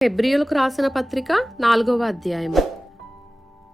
హెబ్రియులకు రాసిన పత్రిక నాలుగవ అధ్యాయము.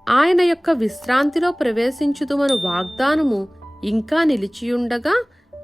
ఆయన యొక్క విశ్రాంతిలో ప్రవేశించుదుమను వాగ్దానము ఇంకా నిలిచియుండగా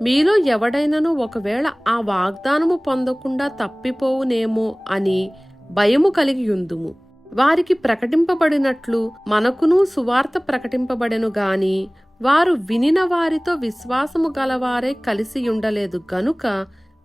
మీలో ఎవడైనను ఒకవేళ ఆ వాగ్దానము పొందకుండా తప్పిపోవునేమో అని భయము కలిగి ఉందుము వారికి ప్రకటింపబడినట్లు మనకును సువార్త ప్రకటింపబడెను గాని వారు వినిన వారితో విశ్వాసము గలవారే కలిసి ఉండలేదు గనుక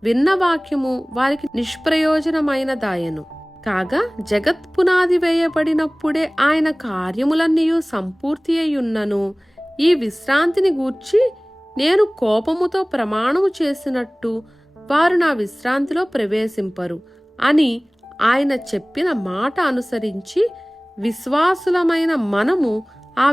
విన్న వాక్యము వారికి నిష్ప్రయోజనమైన దాయను కాగా జగత్ పునాది వేయబడినప్పుడే ఆయన కార్యములన్నీ సంపూర్తి అయ్యున్నను. ఈ విశ్రాంతిని గూర్చి నేను కోపముతో ప్రమాణము చేసినట్టు వారు నా విశ్రాంతిలో ప్రవేశింపరు అని ఆయన చెప్పిన మాట అనుసరించి విశ్వాసులమైన మనము ఆ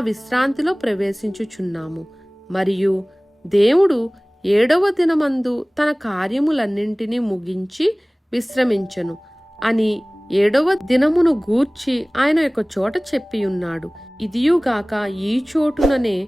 విశ్రాంతిలో ప్రవేశించుచున్నాము. మరియు దేవుడు ఏడవ దినమందు తన కార్యములన్నింటినీ ముగించి విశ్రమించను అని ఏడవ దినమును గూర్చి ఆయన ఒక చోట చెప్పియున్నాడు ఇదియుగాక ఈ చోటుననే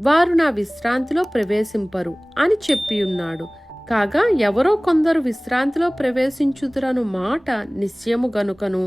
వారు నా విశ్రాంతిలో ప్రవేశింపరు అని చెప్పియున్నాడు కాగా ఎవరో కొందరు విశ్రాంతిలో ప్రవేశించుదురను మాట నిశ్చయము గనుకను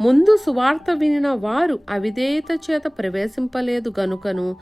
ముందు సువార్త వినిన వారు అవిధేయత చేత ప్రవేశింపలేదు గనుకను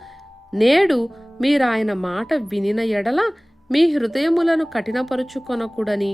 నేడు మీరాయన మాట వినిన ఎడల మీ హృదయములను కఠినపరుచుకొనకూడని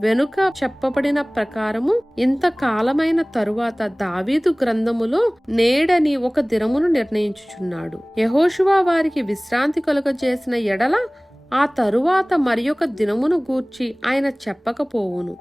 వెనుక చెప్పబడిన ప్రకారము ఇంతకాలమైన తరువాత దావీదు గ్రంథములో నేడని ఒక దినమును నిర్ణయించుచున్నాడు. యహోషువా వారికి విశ్రాంతి కలుగజేసిన ఎడల ఆ తరువాత మరి ఒక దినమును గూర్చి ఆయన చెప్పకపోవును.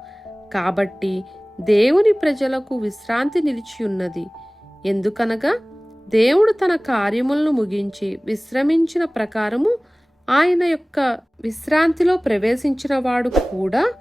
కాబట్టి దేవుని ప్రజలకు విశ్రాంతి నిలిచియున్నది. ఎందుకనగా దేవుడు తన కార్యములను ముగించి విశ్రమించిన ప్రకారము ఆయన యొక్క విశ్రాంతిలో ప్రవేశించిన వాడు కూడా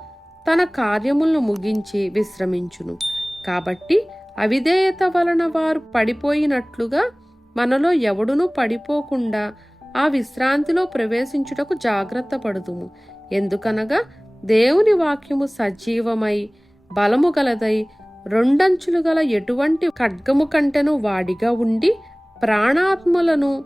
తన కార్యములను ముగించి విశ్రమించును. కాబట్టి అవిధేయత వలన వారు పడిపోయినట్లుగా మనలో ఎవడునూ పడిపోకుండా ఆ విశ్రాంతిలో ప్రవేశించుటకు జాగ్రత్త పడుదుము. ఎందుకనగా దేవుని వాక్యము సజీవమై బలము గలదై రెండంచులు గల ఎటువంటి ఖడ్గము కంటెను వాడిగా ఉండి ప్రాణాత్మలను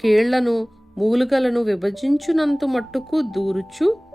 కీళ్ళను మూలుగలను విభజించునంత మట్టుకు దూరుచు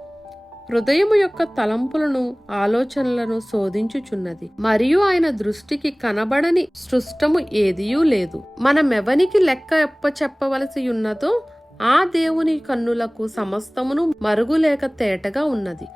హృదయము యొక్క తలంపులను ఆలోచనలను శోధించుచున్నది. మరియు ఆయన దృష్టికి కనబడని సృష్టము ఏదియూ లేదు. మనమెవనికి లెక్క ఎప్ప చెప్పవలసి ఉన్నదో ఆ దేవుని కన్నులకు సమస్తమును మరుగులేక తేటగా ఉన్నది.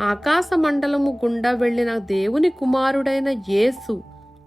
ఆకాశ మండలము గుండా వెళ్ళిన దేవుని కుమారుడైన యేసు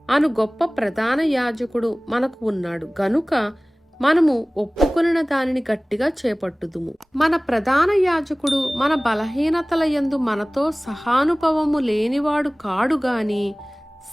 అను గొప్ప ప్రధాన యాజకుడు మనకు ఉన్నాడు. గనుక మనము ఒప్పుకొనిన దానిని గట్టిగా చేపట్టుదుము. మన ప్రధాన యాజకుడు మన బలహీనతల యందు మనతో సహానుభవము లేనివాడు కాడు గాని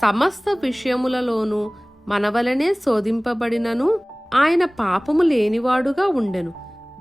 సమస్త విషయములలోనూ మనవలనే శోధింపబడినను ఆయన పాపము లేనివాడుగా ఉండెను.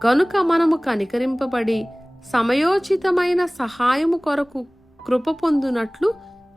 గనుక మనము కనికరింపబడి సమయోచితమైన సహాయము కొరకు కృప పొందునట్లు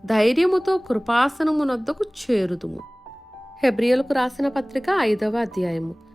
ధైర్యముతో కృపాసనమునొద్దకు చేరుదుము. హెబ్రియలకు రాసిన పత్రిక ఐదవ అధ్యాయము.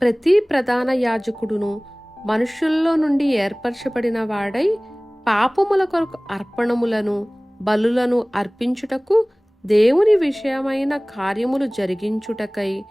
ప్రతి ప్రధాన యాజకుడును మనుషుల్లో నుండి ఏర్పరచబడిన వాడై పాపముల కొరకు అర్పణములను బలులను అర్పించుటకు దేవుని విషయమైన కార్యములు జరిగించుటకై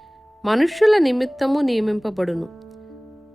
మనుష్యుల నిమిత్తము నియమింపబడును.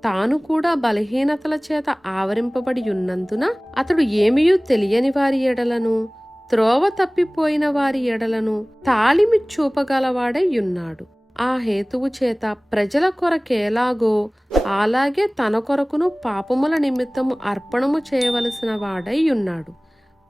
తాను కూడా బలహీనతల చేత ఆవరింపబడి ఉన్నందున అతడు ఏమియూ తెలియని వారి ఎడలను త్రోవ తప్పిపోయిన వారి ఎడలను తాళిమి చూపగలవాడై ఉన్నాడు. ఆ హేతువు చేత ప్రజల కొరకేలాగో అలాగే తన కొరకును పాపముల నిమిత్తము అర్పణము చేయవలసిన వాడై ఉన్నాడు.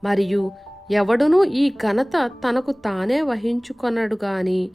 మరియు ఎవడునూ ఈ ఘనత తనకు తానే వహించుకొనడు గాని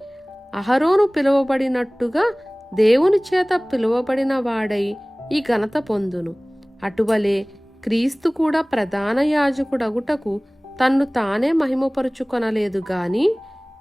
అహరోను పిలువబడినట్టుగా దేవుని చేత పిలువబడిన వాడై ఈ ఘనత పొందును. అటువలే క్రీస్తు కూడా ప్రధాన యాజకుడగుటకు తన్ను తానే మహిమపరుచుకొనలేదు గాని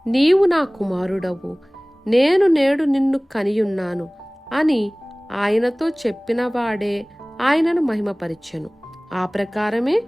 నీవు నా కుమారుడవు. నేను నేడు నిన్ను కనియున్నాను అని ఆయనతో చెప్పినవాడే ఆయనను మహిమపరిచెను. ఆ ప్రకారమే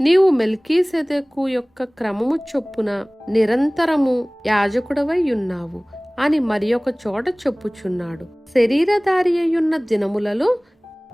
నీవు మెల్కీసెదెకు యొక్క క్రమము చొప్పున నిరంతరము యాజకుడవై ఉన్నావు అని మరి ఒక చోట చెప్పుచున్నాడు. శరీరధారి అయ్యున్న దినములలో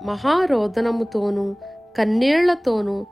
మహారోదనముతోనూ కన్నీళ్ళతోనూ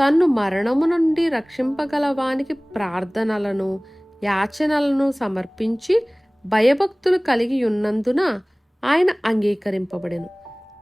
తన్ను మరణము నుండి రక్షింపగలవానికి ప్రార్థనలను యాచనలను సమర్పించి భయభక్తులు కలిగి ఉన్నందున ఆయన అంగీకరింపబడెను.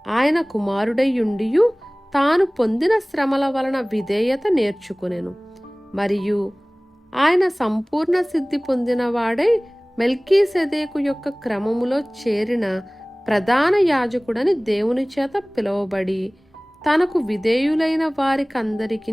ఆయన కుమారుడయ్యుండియు తాను పొందిన శ్రమల వలన విధేయత నేర్చుకునెను. మరియు ఆయన సంపూర్ణ సిద్ధి పొందినవాడై మెల్కీ సెదేకు యొక్క క్రమములో చేరిన ప్రధాన యాజకుడని దేవుని చేత పిలువబడి తనకు విధేయులైన వారికందరికీ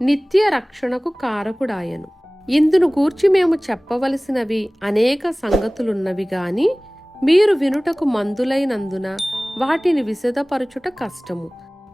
నిత్య రక్షణకు కారకుడాయను. ఇందును గూర్చి మేము చెప్పవలసినవి అనేక సంగతులున్నవి గాని మీరు వినుటకు మందులైనందున వాటిని విశదపరచుట కష్టము.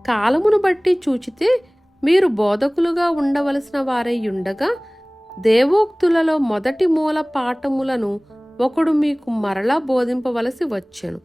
కాలమును బట్టి చూచితే మీరు బోధకులుగా ఉండవలసిన వారై ఉండగా దేవోక్తులలో మొదటి మూల పాఠములను ఒకడు మీకు మరలా బోధింపవలసి వచ్చెను.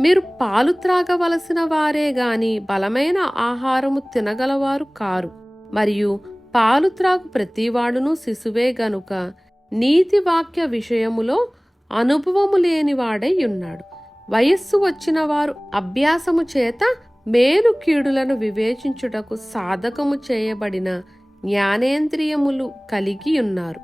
మీరు పాలు త్రాగవలసిన వారే గాని బలమైన ఆహారము తినగలవారు కారు. మరియు పాలు త్రాగు ప్రతివాడును శిశువే గనుక నీతి వాక్య విషయములో అనుభవము లేనివాడై ఉన్నాడు. వయస్సు వచ్చిన వారు అభ్యాసము చేత మేలు కీడులను వివేచించుటకు సాధకము చేయబడిన జ్ఞానేంద్రియములు కలిగి ఉన్నారు.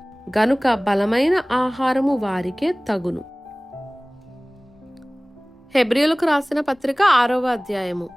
గనుక బలమైన ఆహారము వారికే తగును. హెబ్రియులకు రాసిన పత్రిక ఆరవ అధ్యాయము.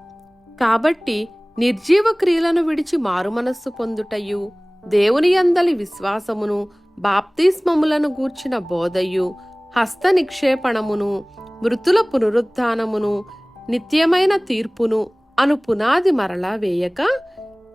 కాబట్టి నిర్జీవ క్రియలను విడిచి మారుమనస్సు పొందుటయు దేవుని అందలి విశ్వాసమును బాప్తిస్మములను గూర్చిన బోధయు హస్త నిక్షేపణమును మృతుల పునరుద్ధానమును నిత్యమైన తీర్పును అను పునాది మరలా వేయక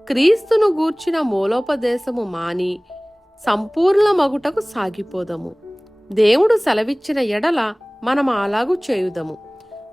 క్రీస్తును గూర్చిన మూలోపదేశము మాని సంపూర్ణ మగుటకు సాగిపోదము. దేవుడు సెలవిచ్చిన ఎడల మనం అలాగు చేయుదము.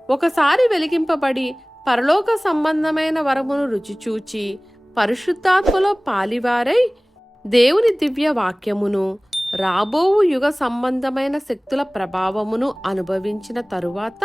ఒకసారి వెలిగింపబడి పరలోక సంబంధమైన వరమును రుచిచూచి పరిశుద్ధాత్మలో పాలివారై దేవుని దివ్య వాక్యమును రాబోవు యుగ సంబంధమైన శక్తుల ప్రభావమును అనుభవించిన తరువాత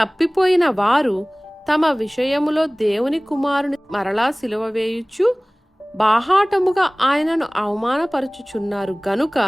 తప్పిపోయిన వారు తమ విషయములో దేవుని కుమారుని మరలా సిలువ వేయుచు బాహాటముగా ఆయనను అవమానపరుచుచున్నారు గనుక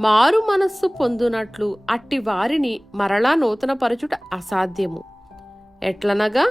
మారు మనస్సు పొందునట్లు అట్టి వారిని మరలా నూతనపరచుట అసాధ్యము. ఎట్లనగా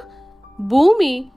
భూమి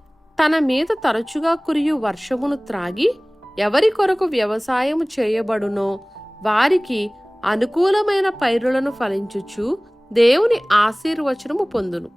తన మీద తరచుగా కురియు వర్షమును త్రాగి ఎవరి కొరకు వ్యవసాయము చేయబడునో వారికి అనుకూలమైన పైరులను ఫలించుచు దేవుని ఆశీర్వచనము పొందును.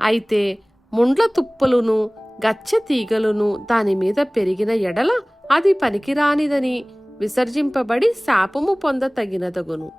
అయితే ముండ్ల తుప్పలును గచ్చ తీగలును దాని మీద పెరిగిన ఎడల అది పనికిరానిదని విసర్జింపబడి శాపము పొంద తగినదగును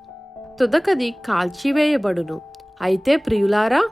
తుదకది కాల్చివేయబడును. అయితే ప్రియులారా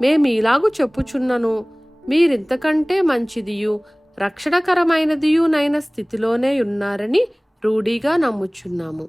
మేమీలాగు చెప్పుచున్నను. మీరింతకంటే మంచిదియు రక్షణకరమైనదియునైన స్థితిలోనే ఉన్నారని రూఢీగా నమ్ముచున్నాము.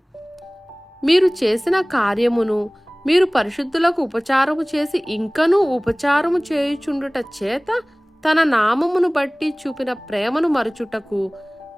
మీరు చేసిన కార్యమును మీరు పరిశుద్ధులకు ఉపచారము చేసి ఇంకనూ ఉపచారము చేయుచుండుట చేత తన నామమును బట్టి చూపిన ప్రేమను మరచుటకు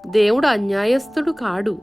దేవుడు అన్యాయస్థుడు కాడు.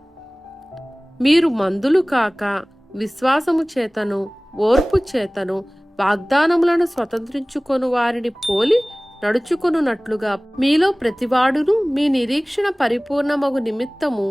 మీరు మందులు కాక విశ్వాసము చేతను ఓర్పు చేతను వాగ్దానములను స్వతంత్రించుకొను వారిని పోలి నడుచుకొనున్నట్లుగా మీలో ప్రతివాడును మీ నిరీక్షణ పరిపూర్ణమగు నిమిత్తము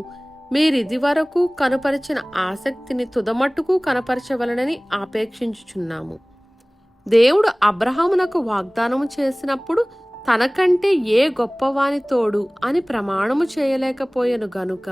మీరిది వరకు కనపరిచిన ఆసక్తిని తుదమట్టుకు కనపరచవలనని ఆపేక్షించుచున్నాము. దేవుడు అబ్రహామునకు వాగ్దానము చేసినప్పుడు తనకంటే ఏ గొప్పవాని తోడు అని ప్రమాణము చేయలేకపోయాను గనుక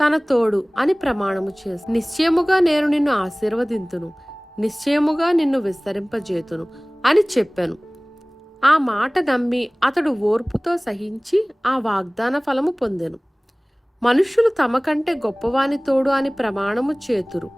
తన తోడు అని ప్రమాణము చేసి నిశ్చయముగా నేను నిన్ను ఆశీర్వదింతును. నిశ్చయముగా నిన్ను విస్తరింపజేతును అని చెప్పాను. ఆ మాట నమ్మి అతడు ఓర్పుతో సహించి ఆ వాగ్దాన ఫలము పొందెను. మనుష్యులు తమ కంటే గొప్పవాని తోడు అని ప్రమాణము చేతురు.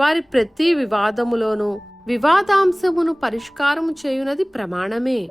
వారి ప్రతి వివాదములోనూ వివాదాంశమును పరిష్కారము చేయునది ప్రమాణమే.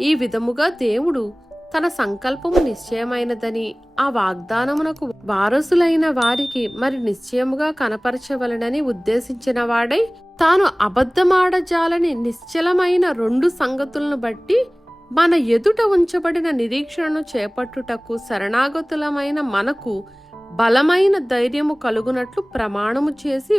ఈ విధముగా దేవుడు తన సంకల్పము నిశ్చయమైనదని ఆ వాగ్దానమునకు వారసులైన వారికి మరి నిశ్చయముగా కనపరచవలనని ఉద్దేశించిన వాడై తాను అబద్ధమాడజాలని నిశ్చలమైన రెండు సంగతులను బట్టి మన ఎదుట ఉంచబడిన నిరీక్షణను చేపట్టుటకు శరణాగతులమైన మనకు బలమైన ధైర్యము కలుగునట్లు ప్రమాణము చేసి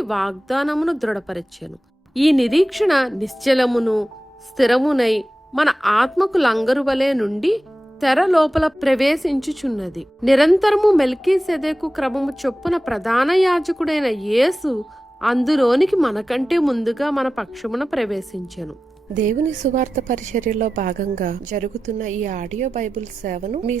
వాగ్దానమును దృఢపరిచాను. ఈ నిరీక్షణ నిశ్చలమును స్థిరమునై మన ఆత్మకు లంగరువలే నుండి తెర లోపల ప్రవేశించుచున్నది. నిరంతరము మెల్కీ సెదేకు క్రమము చొప్పున ప్రధాన యాజకుడైన యేసు అందులోనికి మనకంటే ముందుగా మన పక్షమున ప్రవేశించెను. దేవుని సువార్త పరిచర్యలో భాగంగా జరుగుతున్న ఈ ఆడియో బైబిల్ సేవను మీ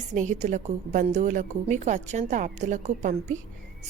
స్నేహితులకు బంధువులకు మీకు అత్యంత ఆప్తులకు పంపి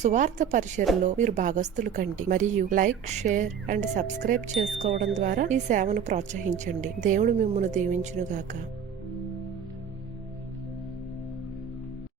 సువార్త పరిచర్లో మీరు భాగస్థులు కండి. మరియు లైక్ షేర్ అండ్ సబ్స్క్రైబ్ చేసుకోవడం ద్వారా ఈ సేవను ప్రోత్సహించండి. దేవుడు మిమ్మల్ని దీవించునుగాక.